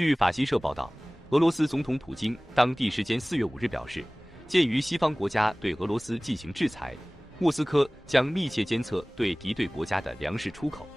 据法新社报道，俄罗斯总统普京当地时间四月五日表示，鉴于西方国家对俄罗斯进行制裁，莫斯科将密切监测对敌对国家的粮食出口。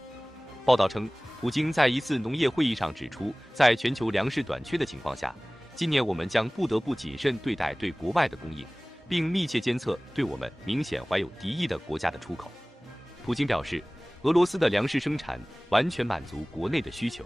报道称，普京在一次农业会议上指出，在全球粮食短缺的情况下，今年我们将不得不谨慎对待对国外的供应，并密切监测对我们明显怀有敌意的国家的出口。普京表示，俄罗斯的粮食生产完全满足国内的需求。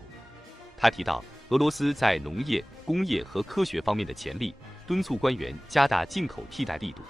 他提到，俄罗斯在农业、工业和科学方面的潜力，敦促官员加大进口替代力度。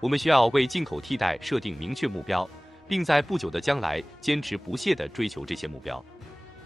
我们需要为进口替代设定明确目标。并在不久的将来坚持不懈地追求这些目标。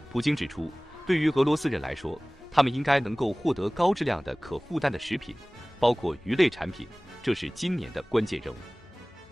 普京指出，对于俄罗斯人来说，他们应该能够获得高质量的可负担的食品，包括鱼类产品，这是今年的关键任务。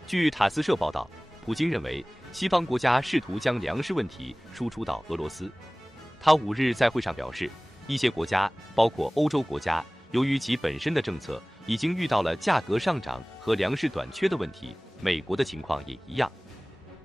据塔斯社报道，普京认为西方国家试图将粮食问题输出到俄罗斯。他五日在会上表示，一些国家，包括欧洲国家，由于其本身的政策已经遇到了价格上涨和粮食短缺的问题。美国的情况也一样。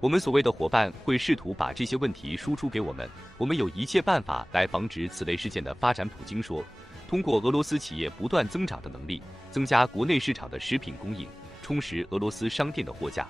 我们所谓的伙伴会试图把这些问题输出给我们，我们有一切办法来防止此类事件的发展。普京说，通过俄罗斯企业不断增长的能力，增加国内市场的食品供应，充实俄罗斯商店的货架。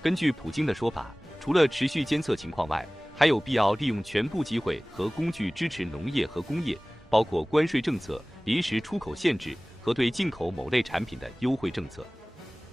根据普京的说法，除了持续监测情况外，还有必要利用全部机会和工具支持农业和工业，包括关税政策、临时出口限制和对进口某类产品的优惠政策。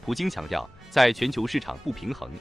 普京强调，在全球市场不平衡。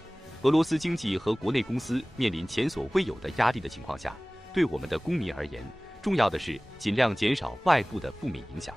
俄罗斯经济和国内公司面临前所未有的压力的情况下，对我们的公民而言，重要的是尽量减少外部的负面影响。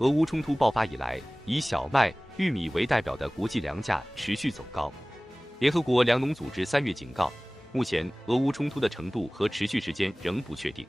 俄乌冲突爆发以来，以小麦、玉米为代表的国际粮价持续走高。联合国粮农组织三月警告，目前俄乌冲突的程度和持续时间仍不确定。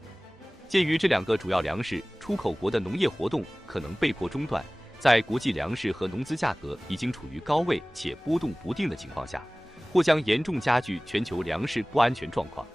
鉴于这两个主要粮食出口国的农业活动可能被迫中断，在国际粮食和农资价格已经处于高位且波动不定的情况下。或将严重加剧全球粮食不安全状况。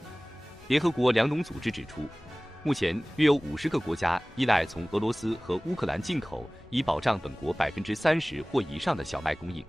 联合国粮农组织指出，目前约有五十个国家依赖从俄罗斯和乌克兰进口，以保障本国百分之三十或以上的小麦供应，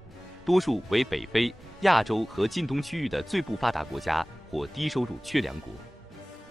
多数为北非、亚洲和近东区域的最不发达国家或低收入缺粮国。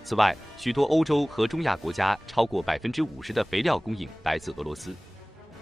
此外，许多欧洲和中亚国家超过百分之五十的肥料供应来自俄罗斯。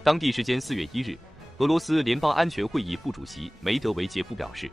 当地时间四月一日，俄罗斯联邦安全会议副主席梅德韦杰夫表示。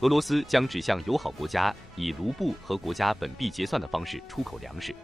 俄罗斯将指向友好国家以卢布和国家本币结算的方式出口粮食。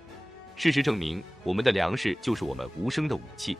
事实证明，我们的粮食就是我们无声的武器，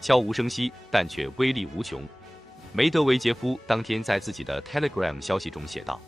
悄无声息，但却威力无穷。梅德韦杰夫当天在自己的 Telegram 消息中写道。